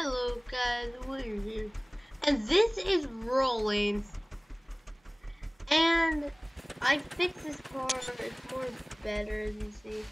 Hello guys, we're here. And this is rolling. And I fixed this car, it's more better as you see.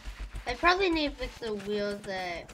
I probably need to fix the wheels that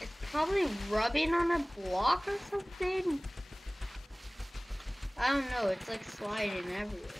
it's probably rubbing on a block or something. I don't know, it's like sliding everywhere.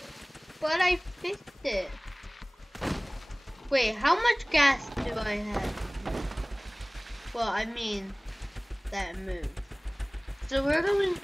But I fixed it. Wait, how much gas do I have? Well, I mean, that move. So we're going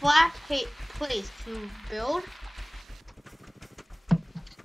flat place to build.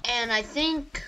And I think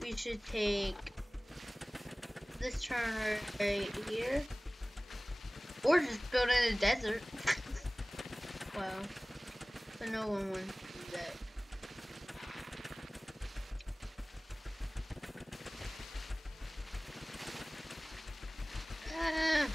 we should take this turn right here. Or just build in a desert. wow. But no one wants to do.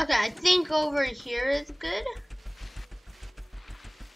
Okay, I think over here is good.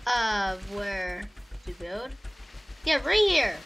Uh, where to build. Yeah, right here.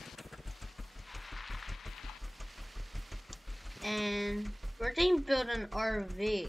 And we're going to build an RV.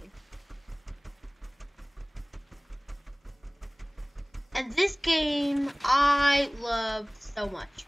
And this game I love so much.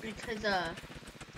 Because uh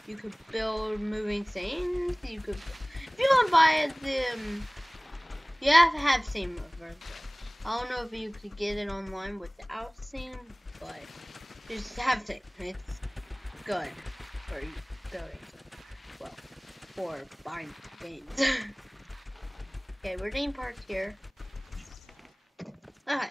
you could build moving things, you could if you want to buy the um, you have to have Steam version. I don't know if you could get it online without Steam, but just have to. It's good for building. Well, for buying games. okay, we're doing parts here. Okay.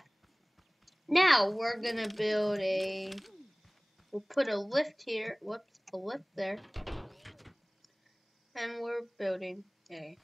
Now we're gonna build a. We'll put a lift here. Whoops, a lift there. And we're building a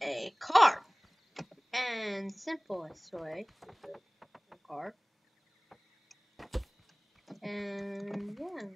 a car. And simplest way, a car. And yeah.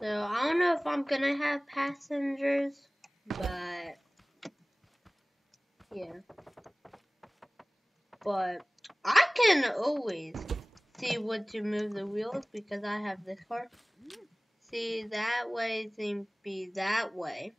So I don't know if I'm gonna have passengers, but yeah. But I can always see what to move the wheels because I have this car. See that way seems to be that way.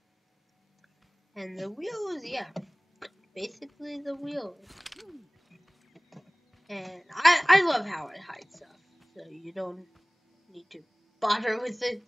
And the wheels, yeah. Basically the wheels. And I, I love how it hides stuff. So you don't need to bother with it.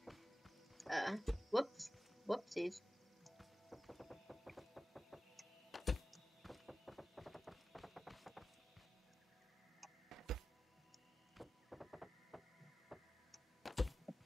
Uh, whoops. Whoopsies.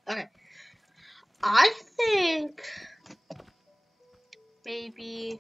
Okay. I think maybe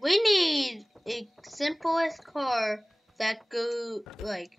we need a simplest car that go like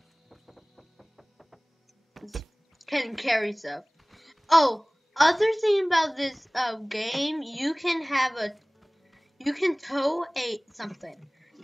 can carry stuff. Oh, other thing about this uh, game, you can have a you can tow a something.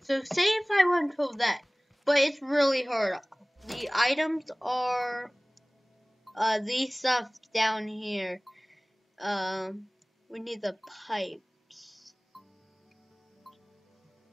So say if I want to tow that, but it's really hard. The items are uh, these stuff down here. Um, we need the pipes.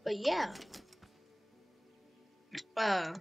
But yeah. Uh.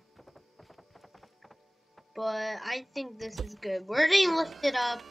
But I think this is good. We're gonna lift it up.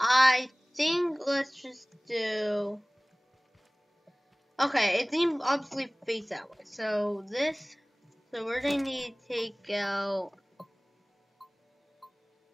I think let's just do. Okay, it seems obviously face that way. So this, so we're gonna need to take out.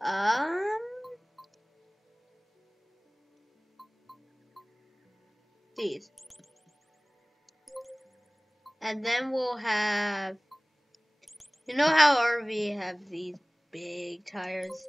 Um. these. And then we'll have, you know how RV have these big tires?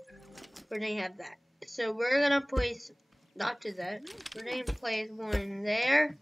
We're gonna have that. So we're gonna place, not to that, we're gonna place one there,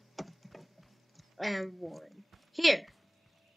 and one here.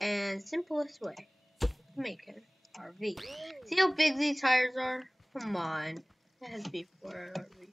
And simplest way to make an RV. See how big these tires are? Come on. That has to be for an RV.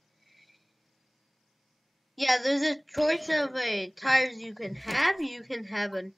Yeah, there's a choice of a tires you can have. You can have a,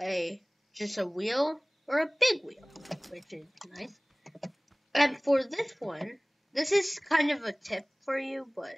a just a wheel or a big wheel, which is nice. And for this one, this is kind of a tip for you, but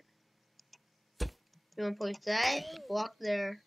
you want to place that, block there,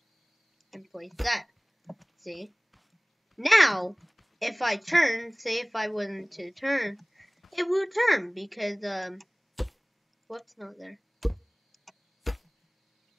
and place that. See? Now, if I turn, say if I wanted to turn, it will turn because um whoops not there?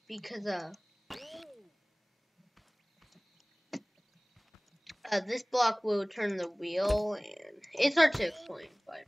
Because uh uh this block will turn the wheel and it's hard to explain but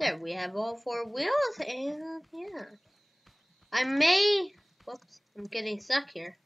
there we have all four wheels and yeah. I may whoops I'm getting stuck here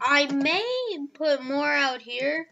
I may put more out here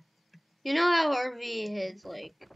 you know how RV is like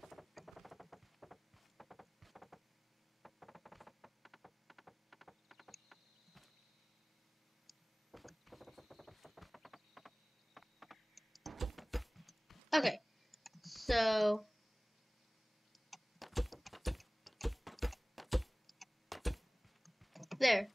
Okay. So there.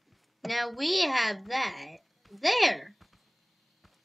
Now we have that there.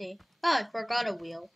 Oh, I forgot a wheel.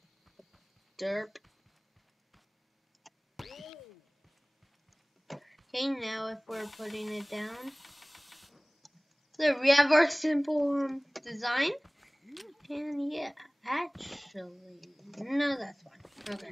Derp. Okay, now if we're putting it down. There we have our simple um, design. And yeah, actually, no, that's fine. Okay.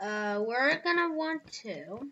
Uh, we're gonna want to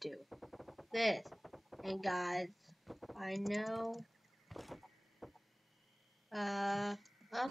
do this. And guys, I know, uh, up.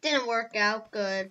Didn't work out good.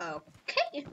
Okay.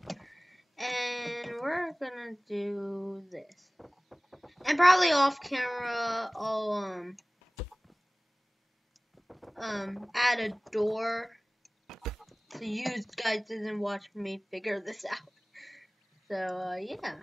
And we're gonna do this. And probably off camera, I'll, um, um, add a door so you guys didn't watch me figure this out. So, uh, yeah.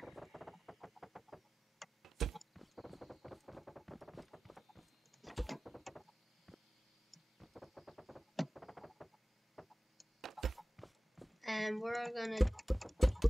And we're gonna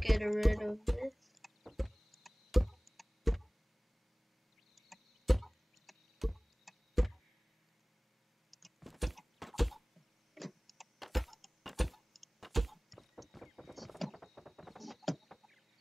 get rid of this.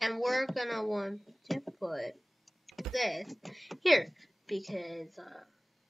And we're gonna want to put this here because uh,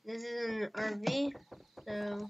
this is an RV, so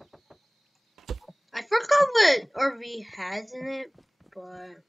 I forgot what RV has in it, but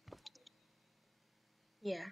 yeah.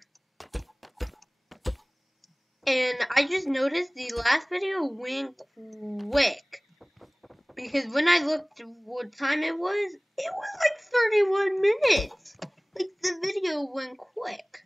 And I just noticed the last video went quick. Because when I looked what time it was, it was like 31 minutes. Like the video went quick.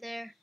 There.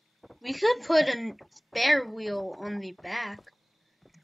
We could put a spare wheel on the back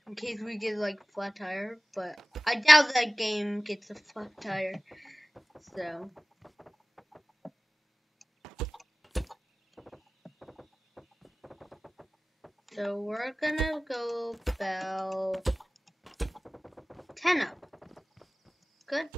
in case we get like flat tire, but I doubt that game gets a flat tire. So So we're gonna go about 10 up. Good.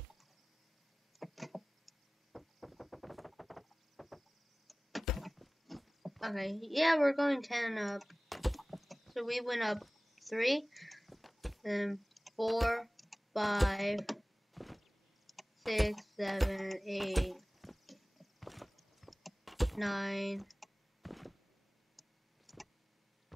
Okay, yeah, we're going 10 up. So we went up 3, then 4, 5, 6, 7, 8, 9,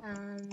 um,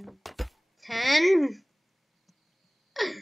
10.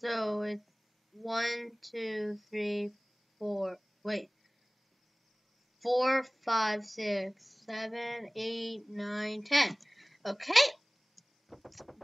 so it's one, two, three, four. Wait four, five, six, seven, eight, nine, ten. Okay?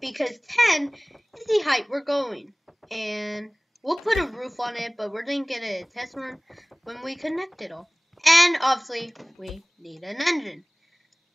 Because 10 is the height we're going. And we'll put a roof on it, but we're going to get a test run when we connect it all. And obviously, we need an engine.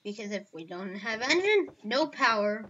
Because if we don't have engine, no power.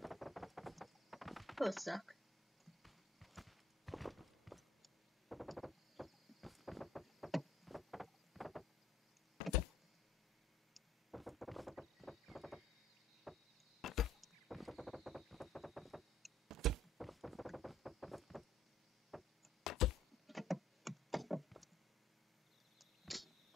It'll suck.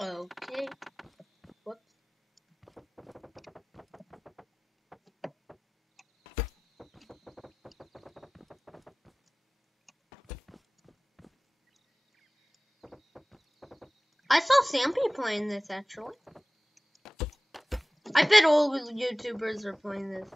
Okay. Whoops. I saw Sampy playing this actually. I bet all YouTubers are playing this.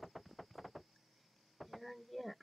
And yeah.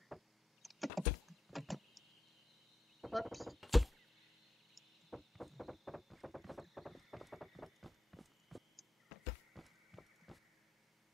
Whoops.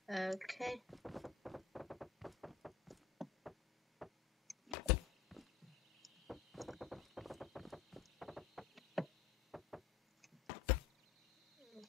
Okay.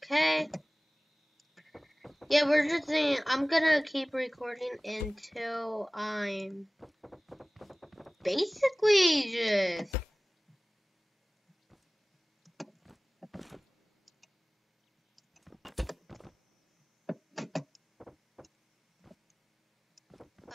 Okay. Yeah, we're just saying, I'm gonna keep recording until I'm basically just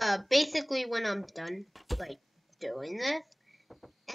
uh basically when I'm done like doing this.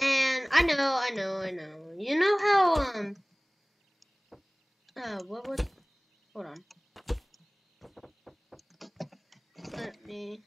And I know, I know, I know. You know how um uh, what was? Hold on. Let me.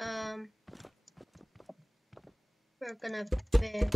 Um, we're gonna fit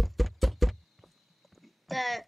that.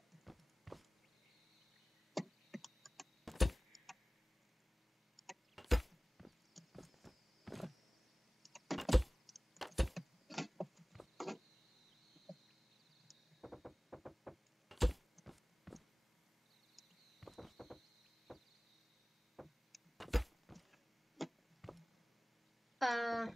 Uh,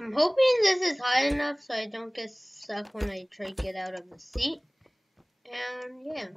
I'm hoping this is high enough so I don't get stuck when I try to get out of the seat. And yeah.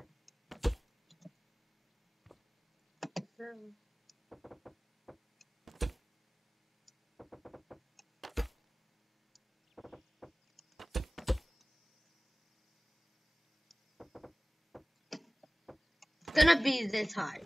It's gonna be this high.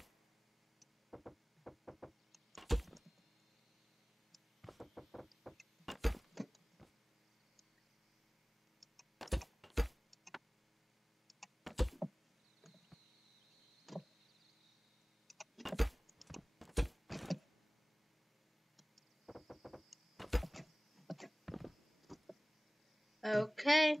Okay.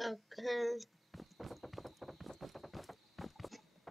Okay.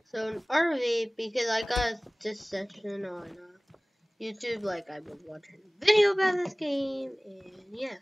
So an RV, because I got this session on uh, YouTube, like I was watching a video about this game, and yeah.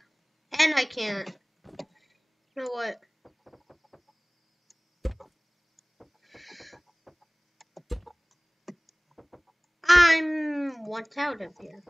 And I can't. You know what? Out of here.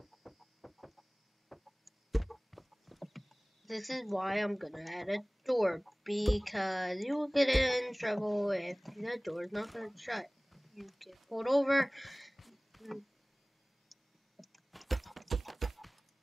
This is why I'm gonna add a door because you will get in trouble if the door is not gonna shut. You get pulled over.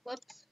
Whoops.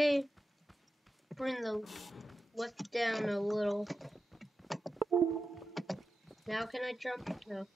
Okay, bring the lift down a little. Now can I jump? No.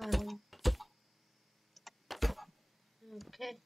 Um, okay.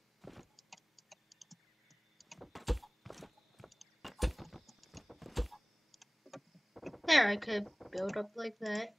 There, I could build up like that.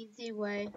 Easy way.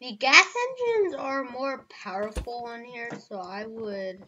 The gas engines are more powerful on here, so I would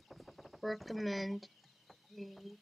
recommend the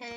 and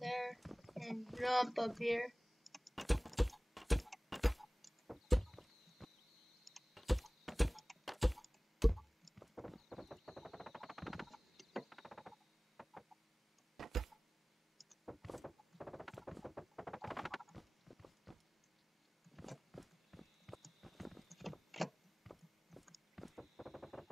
there and jump up here.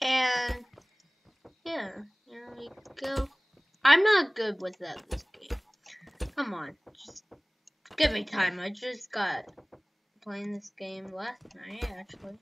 And yeah, here we go. I'm not good with that this game. Come on, just give me time. I just got playing this game last night actually.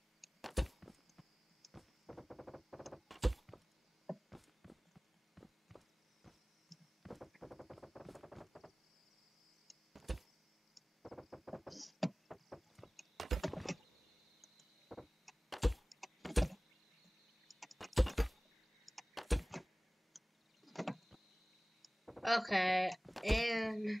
Okay, and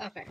Okay.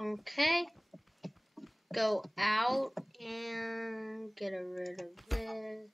Okay. Go out and get rid of this.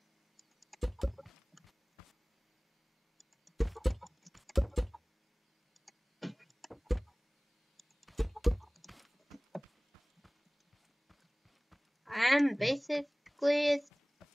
I'm basically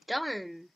done.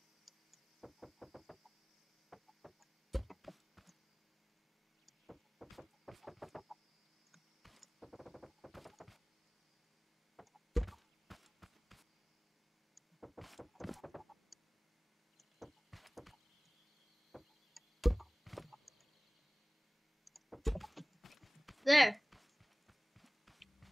There.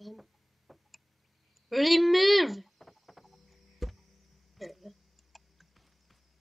Um, really move. There we go.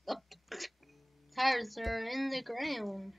Oh. Tires are in the ground.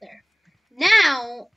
There. Now,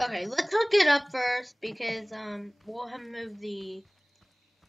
Okay, let's hook it up first because um we'll have to move the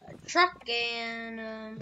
uh, truck and um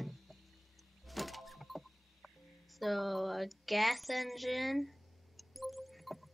so a gas engine,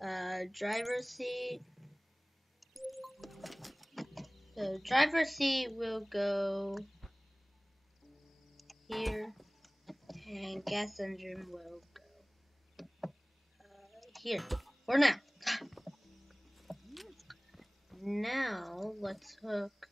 uh driver seat. The driver seat will go here and gas engine will go uh, here for now. Now, let's hook.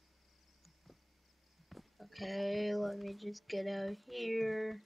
Okay, let me just get out here.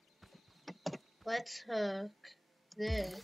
Let's hook this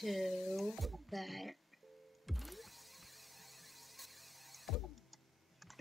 to that.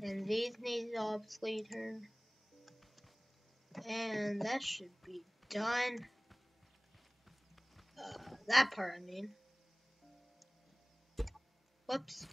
And these need obsolete turn. And that should be done. Uh, that part, I mean. Whoops.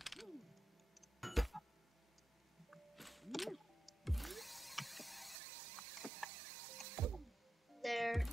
There.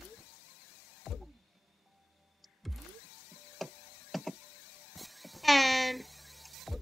And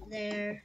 there.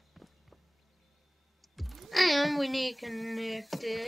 And we need connected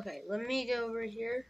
okay, let me go over here.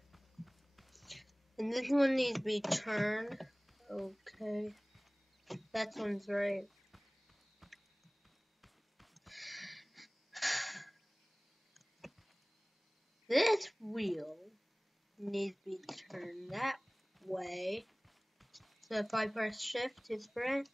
And this one needs to be turned. Okay. That one's right. This wheel needs to be turned that way. So if I press shift to sprint,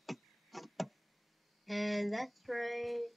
and that's right,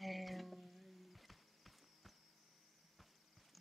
and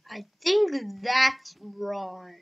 I think that's wrong.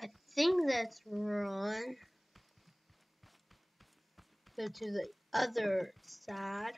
I think that's wrong. Go to the other side.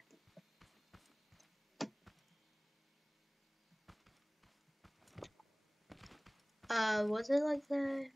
Uh, was it like that?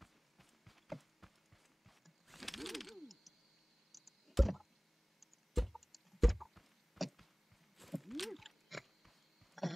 Um,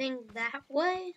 I think that way.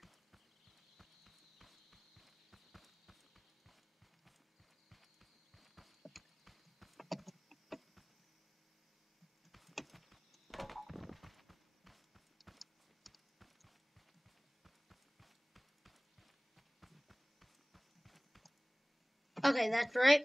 Okay, that's right.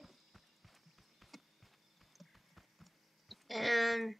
And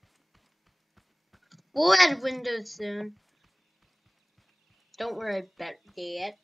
we'll add windows soon. Don't worry about that.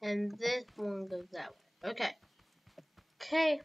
And this one goes that way. Okay. Okay.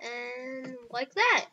And like that.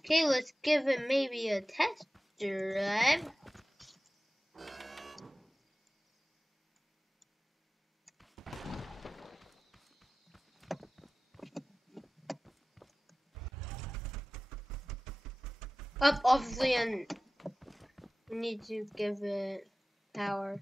Okay, let's give it maybe a test drive. Up, obviously, and we need to give it power.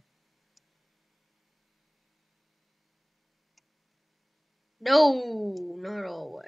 No, not all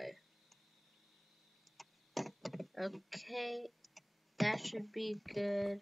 the way. Okay, that should be good.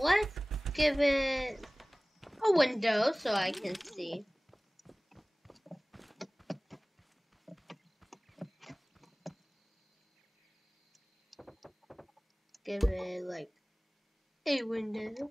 Let's give it a window so I can see. Give it like a window.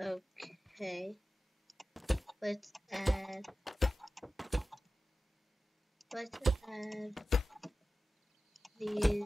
Okay. Let's add. Let's add these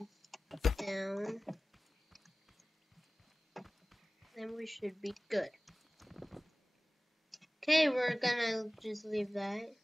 down. Then we should be good. Okay, we're gonna just leave that.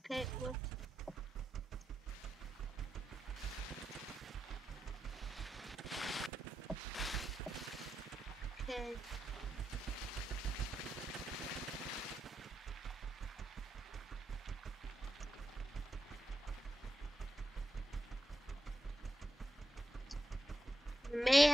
Okay, whoops. Okay. May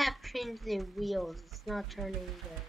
changed the wheels. It's not turning good.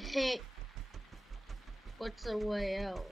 Okay. What's the way out?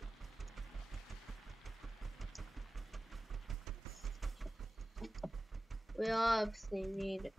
We obviously need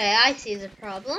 Okay, I see the problem.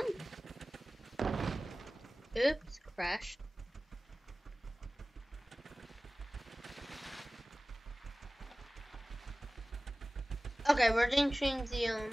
Oops, crashed. Okay, we're entering the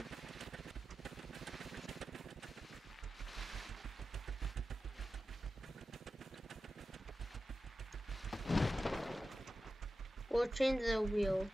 We'll change the wheel.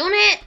Don't hit!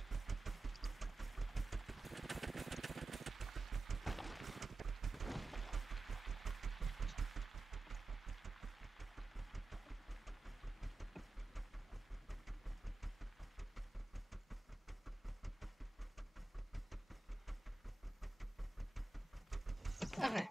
Okay.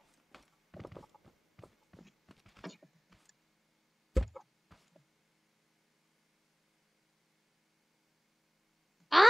Um,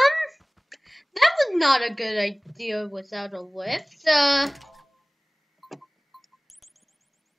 that was not a good idea without a lift. Uh,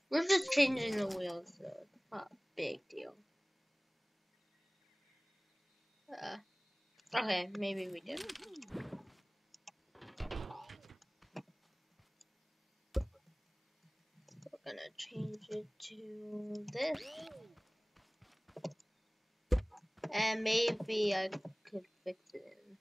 we're just changing the wheels, though. not a big deal. Uh, okay, maybe we do. We're gonna change it to this. And maybe I could fix it in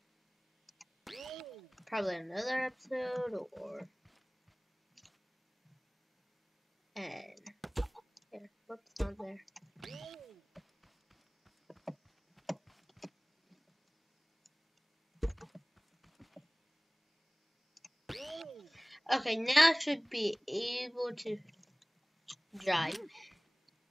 probably another episode or and yeah, whoops, not there. Okay, now I should be able to drive.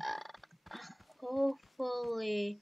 Uh, hopefully,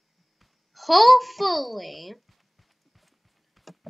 hopefully,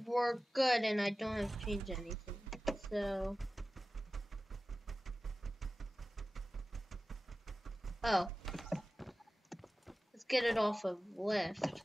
we're good and I don't have to change anything. So, oh, let's get it off of lift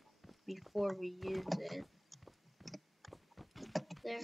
before we use it. There.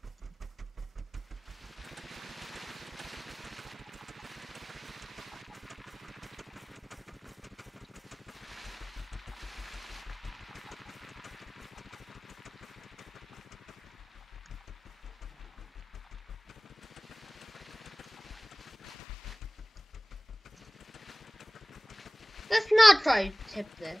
Let's not try to tip this.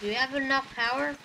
Do you have enough power?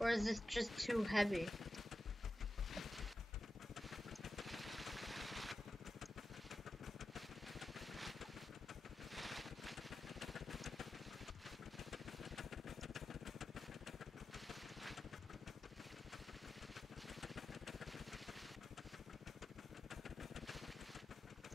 Or is this just too heavy?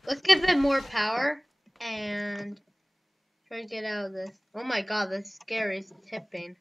Let's give it more power and try to get out of this. Oh my god, this is scary. It's tipping.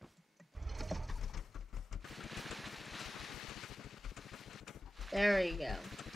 There we go.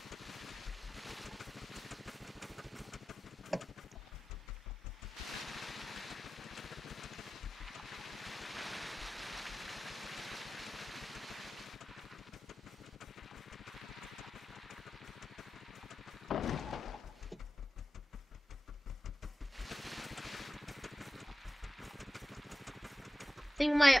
Think my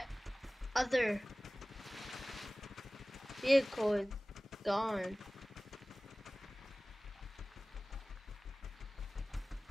other vehicle is gone.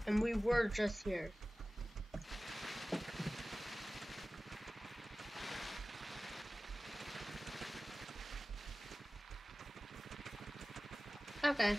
And we were just here. Okay.